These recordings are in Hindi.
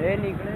ਇਹ ਨਿਕਲੇ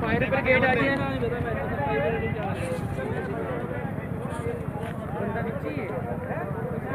ਫਾਇਰ ਬ੍ਰਿਗੇਡ ਆ ਜੀ ਨਾ। ਪਤਾ ਮੈਂ ਤਾਂ ਫਾਇਰ ਬ੍ਰਿਗੇਡ ਜਾ। ਬੰਦਾ ਵਿੱਚ ਹੀ ਹੈ।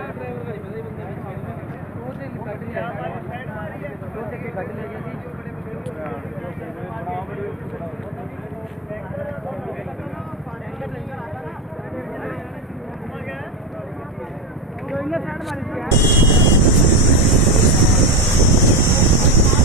ਡਰਾਈਵਰ ਦਾ ਹੀ ਪਤਾ ਹੀ ਬੰਦਾ ਵਿੱਚ ਹੈ ਉਹ ਤੇ ਕੱਢ ਲਿਆ ਉਹ ਤੇ ਕੱਢ ਲਿਆ ਜੀ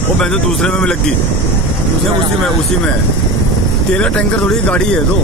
वो मैं तो दूसरे में भी लग गई। ये उसी में उसी में। तेल का टैंकर थोड़ी गाड़ी है तो।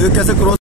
ये कैसे क्रॉस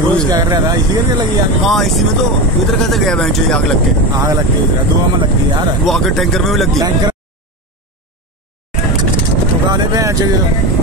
रोज क्या कर रहा था इसी करके लगी आग। हाँ इसी में तो। इधर कैसे गया बेंच ये आग लग के? आग लग गई इधर धुआँ में लग गई यार। वो आगे टैंकर में भी लग गई। टैंकर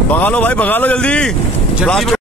भगा लो भाई भगा लो जल्दी।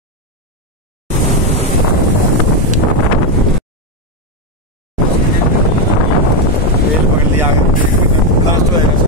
Jahren. Nach Duell.